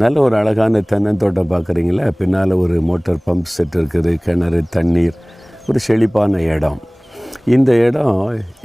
நல்ல ஒரு அழகான தென்னந்தோட்டம் பார்க்குறீங்களா. பின்னால் ஒரு மோட்டார் பம்ப் செட் இருக்குது. கிணறு தண்ணீர் ஒரு செழிப்பான இடம். இந்த இடம்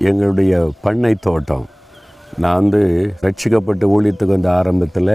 எங்களுடைய பண்ணை தோட்டம். நான் வந்து ரட்சிக்கப்பட்டு ஊழியத்துக்கு வந்த ஆரம்பத்தில்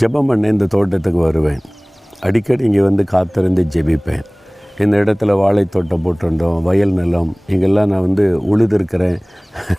ஜெபம் பண்ண இந்த தோட்டத்துக்கு வருவேன். அடிக்கடி இங்கே வந்து காத்திருந்து ஜெபிப்பேன். இந்த இடத்துல வாழைத்தோட்டம் போட்டிருந்தோம் வயல் நிலம் இங்கெல்லாம் நான் வந்து உழுதுருக்கிறேன்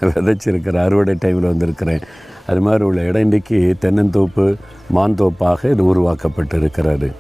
விதைச்சிருக்கிறேன் அறுவடை டைமில் வந்திருக்கிறேன். அது மாதிரி உள்ள இடம் இன்றைக்கி தென்னந்தோப்பு மாந்தோப்பாக இது உருவாக்கப்பட்டு இருக்கிறது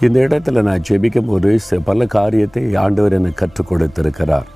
இந்த இடத்துல நான் ஜெபிக்கும் போது ச- பல காரியத்தை ஆண்டவர் எனக்கு கற்றுக் கொடுத்திருக்கிறார்.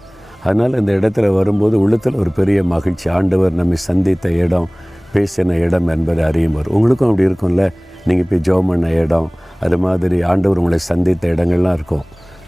அதனால் இந்த இடத்துல வரும்போது உள்ளத்தில் ஒரு பெரிய மகிழ்ச்சி. ஆண்டவர் நம்மை சந்தித்த இடம் பேசின இடம் என்பதை அறியும் வரும் உங்களுக்கும் அப்படி இருக்கும்ல? நீங்கள் போய் ஜோம் பண்ண இடம் அது மாதிரி ஆண்டவர் உங்களை சந்தித்த இடங்கள்லாம் இருக்கும்.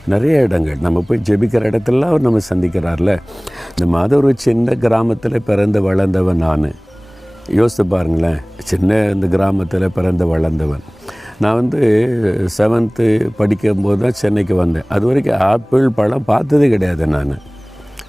நிறைய இடங்கள். நம்ம போய் ஜெபிக்கிற இடத்துலலாம் அவர் நம்ம சந்திக்கிறார்ல. இந்த மாதிரி ஒரு சின்ன கிராமத்தில் பிறந்து வளர்ந்தவன் நான். யோசித்து பாருங்களேன். சின்ன இந்த கிராமத்தில் பிறந்து வளர்ந்தவன். நான் வந்து செவன்த்து படிக்கும்போது தான் சென்னைக்கு வந்தேன். அது வரைக்கும் ஆப்பிள் பழம் பார்த்ததே கிடையாது நான்.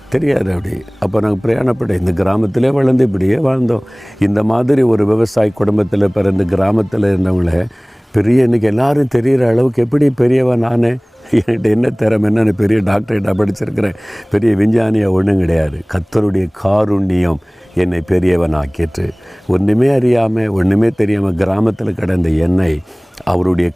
தெரியாது அப்படி. அப்போ நாங்கள் பிரயாணப்பட்டோம் இந்த கிராமத்திலே வளர்ந்து இப்படியே வாழ்ந்தோம். இந்த மாதிரி ஒரு விவசாய குடும்பத்தில் பிறந்து கிராமத்தில் இருந்தவங்கள பெரிய இன்னைக்கு எல்லாரும் தெரிகிற அளவுக்கு எப்படி பெரியவன் நான்? என்கிட்ட என்ன திறமை என்ன நான் பெரிய டாக்டரேட்டாக படிச்சிருக்கிறேன். பெரிய விஞ்ஞானியாக ஒன்றும் கிடையாது. கத்தருடைய காருண்யம் என்னை பெரியவன் ஆக்கிட்டு ஒன்றுமே அறியாமல் ஒன்றுமே தெரியாமல் கிராமத்தில் கிடந்த என்னை அவருடைய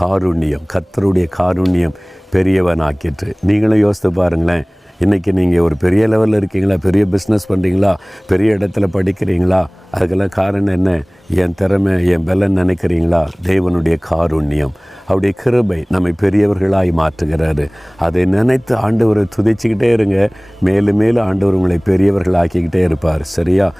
காருண்யம் கத்தருடைய காருண்யம் பெரியவன் ஆக்கிட்டு நீங்களும் யோசித்து பாருங்களேன் இன்றைக்கி நீங்கள் ஒரு பெரிய லெவலில் இருக்கீங்களா? பெரிய பிஸ்னஸ் பண்ணுறீங்களா பெரிய இடத்துல படிக்கிறீங்களா? அதுக்கெல்லாம் காரணம் என்ன? என் திறமை என் பலன் நினைக்கிறீங்களா? தேவனுடைய காருண்யம். அவருடைய கிருபை நம்மை பெரியவர்களாய் மாற்றுகிறாரு. அதை நினைத்து ஆண்டவரை துதிச்சுக்கிட்டே இருங்க. மேலும் மேலும் ஆண்டவர் உங்களை பெரியவர்கள் ஆக்கிக்கிட்டே இருப்பார். சரியா?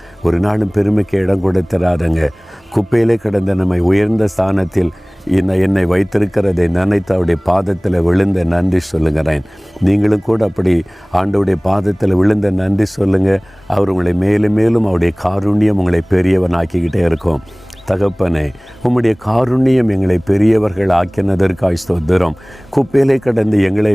ஒரு நாளும் பெருமைக்கு இடம் கொடுத்துறாருங்க குப்பையிலே கிடந்த நம்மை உயர்ந்த ஸ்தானத்தில் என்னை என்னை வைத்திருக்கிறதை நினைத்து அவருடைய பாதத்தில் விழுந்த நன்றி சொல்லுகிறேன். நீங்களும் கூட அப்படி ஆண்டவுடைய பாதத்தில் விழுந்த நன்றி சொல்லுங்கள் அவர் உங்களை மேலும் மேலும் அவருடைய காருண்யம் உங்களை பெரியவன் ஆக்கிக்கிட்டே இருக்கும். தகப்பனே உம்முடைய காருண்யம் எங்களை பெரியவர்கள் ஆக்கினதற்காய் ஸ்தோத்திரம். குப்பையிலே கடந்து எங்களை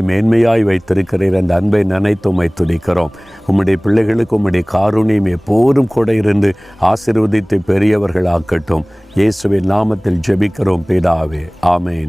மேன்மையாய் வைத்திருக்கிறீர் அந்த அன்பை நினைத்து உம்மை துடிக்கிறோம் உம்முடைய பிள்ளைகளுக்கு உம்முடைய காருண்யம் எப்போதும் கூட இருந்து ஆசிர்வதித்து பெரியவர்கள் ஆக்கட்டும் இயேசுவின் நாமத்தில் ஜெபிக்கிறோம் பிதாவே. ஆமேன்.